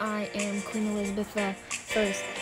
I am Queen Elizabeth I.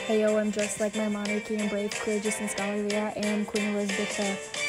Hey yo, I'm dressed like my monarchy and brave, courageous, and scholarly. I am Queen Elizabeth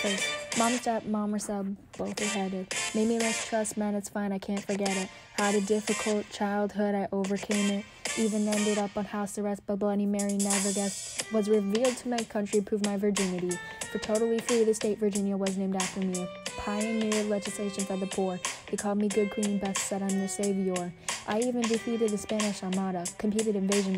I. Mom step, mom or sub, both are headed. Made me less trust, man, it's fine, I can't forget it. Had a difficult childhood, I overcame it. Even ended up on house arrest, but Bloody Mary never guessed. Was revealed to my country, proved my virginity. For totally free, the state Virginia was named after me. Pioneered legislation for the poor. They called me good queen, best said I'm the savior. I even defeated the Spanish Armada. Competed invasion,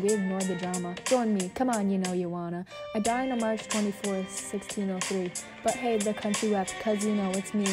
we ignored the drama. Join me, come on, you know you wanna. I died on March 24th, 1603. But hey, the country wept, cause you know it's me.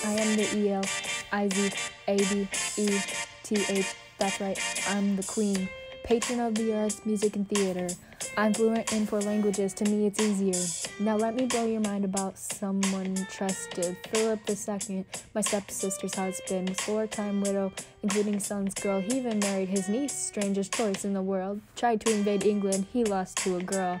I am the E L I Z A D E T H. That's right, I'm the queen. Patron of the arts, music, and theater. I'm fluent in four languages, to me it's easier. Now let me blow your mind about someone trusted. Philip II, my stepsister's husband, was four-time widow, including son's girl. He even married his niece, strangest choice in the world. Tried to invade England, he lost to a girl.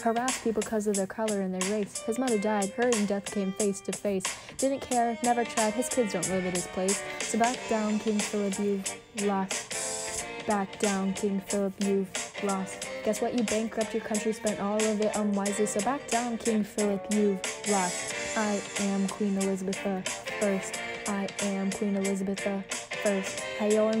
Harassed people because of their color and their race. His mother died, her and death came face to face. Didn't care, never tried, his kids don't live at his place. So back down, King Philip, you've lost. Back down, King Philip, you've lost. Guess what? You bankrupt your country, spent all of it unwisely. So back down, King Philip, you've lost. I am Queen Elizabeth I. First. I am Queen Elizabeth I. First. Hey yo, I'm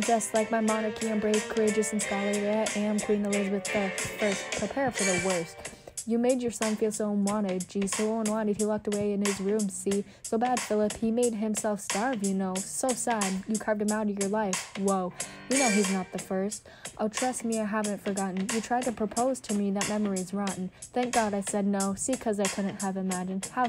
dressed like my monarchy. I'm brave, courageous, and scholarly. I am Queen Elizabeth I. First. Prepare for the worst. You made your son feel so unwanted. Gee, so unwanted, he locked away in his room, see? So bad, Philip, he made himself starve, you know. So sad, you carved him out of your life. Whoa, you know he's not the first. Oh, trust me, I haven't forgotten. You tried to propose to me, that memory's rotten. Thank God I said no, see, cause I couldn't have imagined how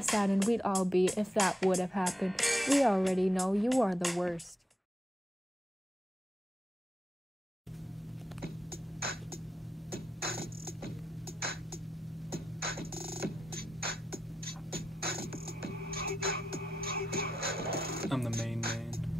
saddened we'd all be if that would have happened. We already know you are the worst.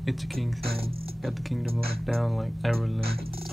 It's a king thing. Got the kingdom locked down like Ireland.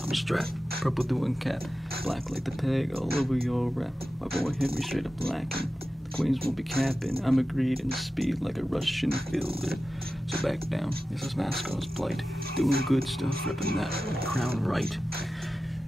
I'm strapped, purple doing cap, black like the peg all over your rap. My boy hit me straight up lacking. The queens won't be capping. I'm agreed in speed like a Russian fielder. So back down. This is Moscow's plight. Doing good stuff, ripping that crown right.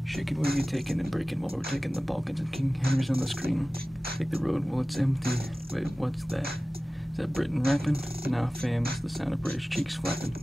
Shaking when you're taking and breaking while we're taking the Balkans and King Henry's on the screen. Take the road while it's empty. Wait, what's that? Is that Britain rapping? Nah, fam, it's the sound of British cheeks flapping.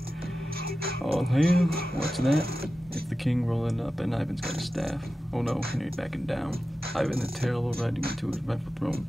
All hey, what's that? It's the king rolling up and Ivan's got a staff. Oh no, Henry backing down. Ivan the Terrible riding into his rightful throne.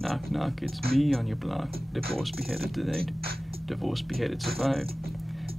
Knock, knock, it's me on your block. Divorce beheaded tonight. Divorce beheaded survived.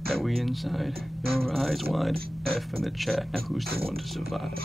Now we inside. Your eyes wide. F in the chat. Now who's the one to survive?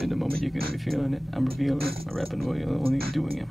In the moment you're gonna be feeling it, I'm revealing it. My rapping way only doing it.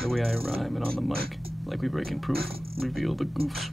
The way I rhyme and on the mic, like we breaking proof, reveal the goofs.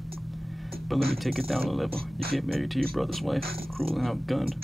But let me take it down a level. You get married to your brother's wife, cruel and outgunned.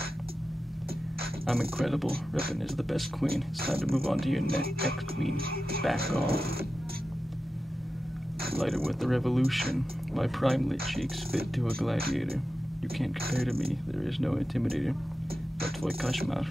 I'm incredible. Reppin' is the best queen. It's time to move on to your next queen. Back off. Lighter with the revolution. My prime lit cheeks fit to a gladiator. You can't compare to me. There is no intimidator. That's tvoj koszmar.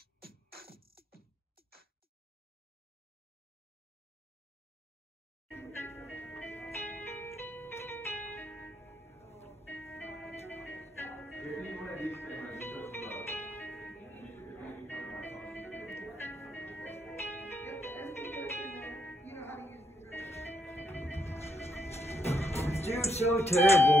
Dude so terrible.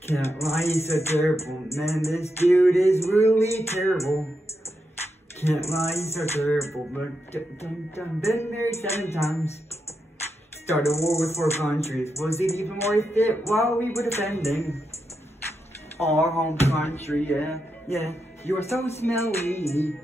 Can't lie, he's so terrible. Man, this dude is really terrible. Can't lie, he's so terrible. But dun, been married seven times. Started a war with four countries. Was it even worth it while we were defending our home country? Yeah, yeah. You are so smelly.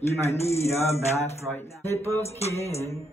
You might need a bath right now. Of kid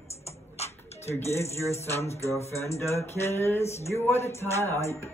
to give your son's girlfriend a kiss. You are the type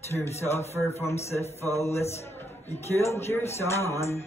to suffer from syphilis. You killed your son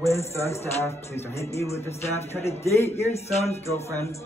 with a staff. Please don't hit me with the staff. Try to date your son's girlfriend.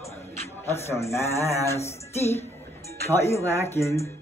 That's so nasty. Caught you lacking.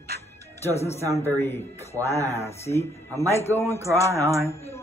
Doesn't sound very classy. I might go and cry. On.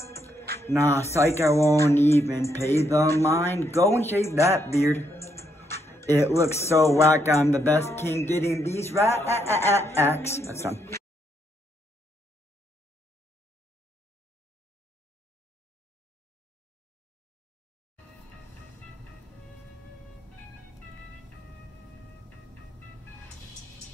Nah, psych, I won't even pay the mind. Go and shave that beard. It looks so whack, I'm the best king getting these racks. That's fun.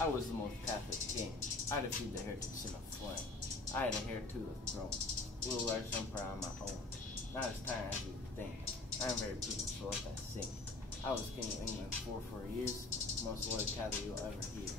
I was the most Catholic king. I defeated the heretics in a flame. I had a heir to the throne. Rule large empire on my own. Not as tired as you think. I am very prudent, so like I sing. I was king of England for four years, most loyal Catholic you'll ever hear.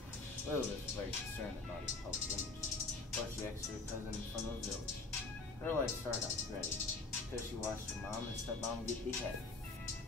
Elizabeth was very concerned about his public image, but she asked cousin from the village. Her life started out ready, because she watched her mom and stepmom get beheaded.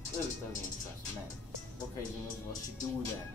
Elizabeth doesn't even trust men. What crazy moves will she do then?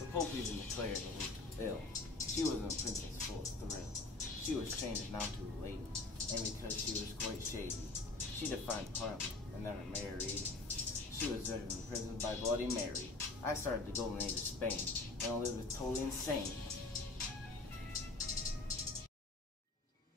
The Pope even declared her ill. She was a princess full of thrill. She was changed now to a lady, and because she was quite shady, she defined Parliament and never married. She was imprisoned by Bloody Mary. I started the Golden Age of Spain, and Elizabeth totally insane.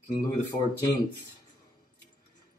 King Louis Fourteenth.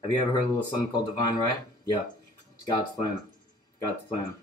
Have you ever heard of a little something called divine right? Yeah, it's God's plan. God's plan.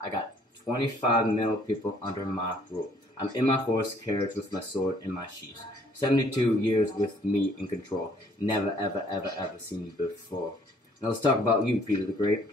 I got 25 male people under my rule. I'm in my horse carriage with my sword in my sheath. 72 years with me in control. Never, ever, ever, ever seen you before. Now let's talk about you, Peter the Great.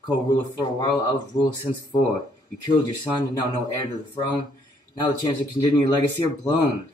Co-ruler for a while, I was ruler since four. You killed your son, and now no heir to the throne. Now the chance to continue your legacy are blown.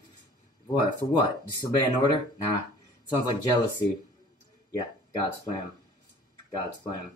What? For what? Disobey an order? Nah. Sounds like jealousy. Yeah, God's plan. God's plan.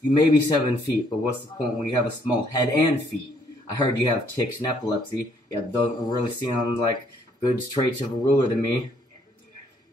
You may be seven feet, but what's the point when you have a small head and feet? I heard you have tics and epilepsy. Yeah, those don't really seem like good traits of a ruler to me.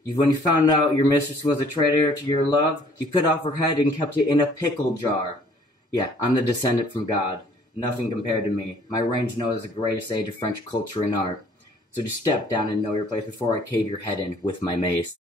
You, when you found out your mistress was a traitor to your love, you cut off her head and kept it in a pickle jar. Yeah, I'm the descendant from God. Nothing compared to me. My reign is known as the greatest age of French culture and art. So just step down and know your place before I cave your head in with my mace.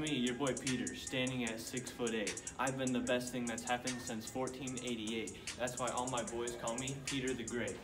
Me, your boy Peter, standing at six foot eight. I've been the best thing that's happened since 1488. That's why all my boys call me Peter the Great.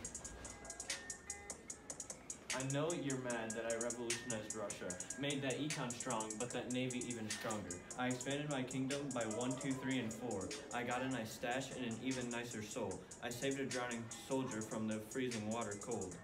I know you're mad that I revolutionized Russia, made that econ strong, but that navy even stronger. I expanded my kingdom by one, two, three, and four. I got a nice stash and an even nicer soul. I saved a drowning soldier from the freezing water cold.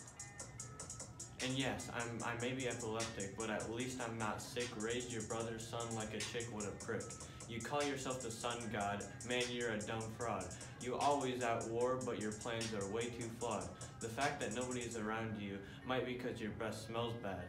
And yes, I'm, I may be epileptic, but at least I'm not sick. Raised your brother's son like a chick would a prick. You call yourself the sun god, man, you're a dumb fraud. You always at war, but your plans are way too flawed. The fact that nobody's around you might be because your breath smells bad.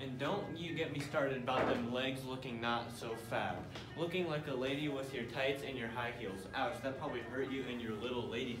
And don't you get me started about them legs looking not so fab. Looking like a lady with your tights and your high heels. Ouch, that probably hurt you in your little lady.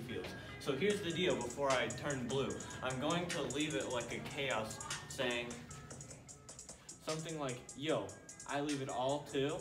So here's the deal before I turn blue. I'm going to leave it like a chaos saying something like, yo, I leave it all too.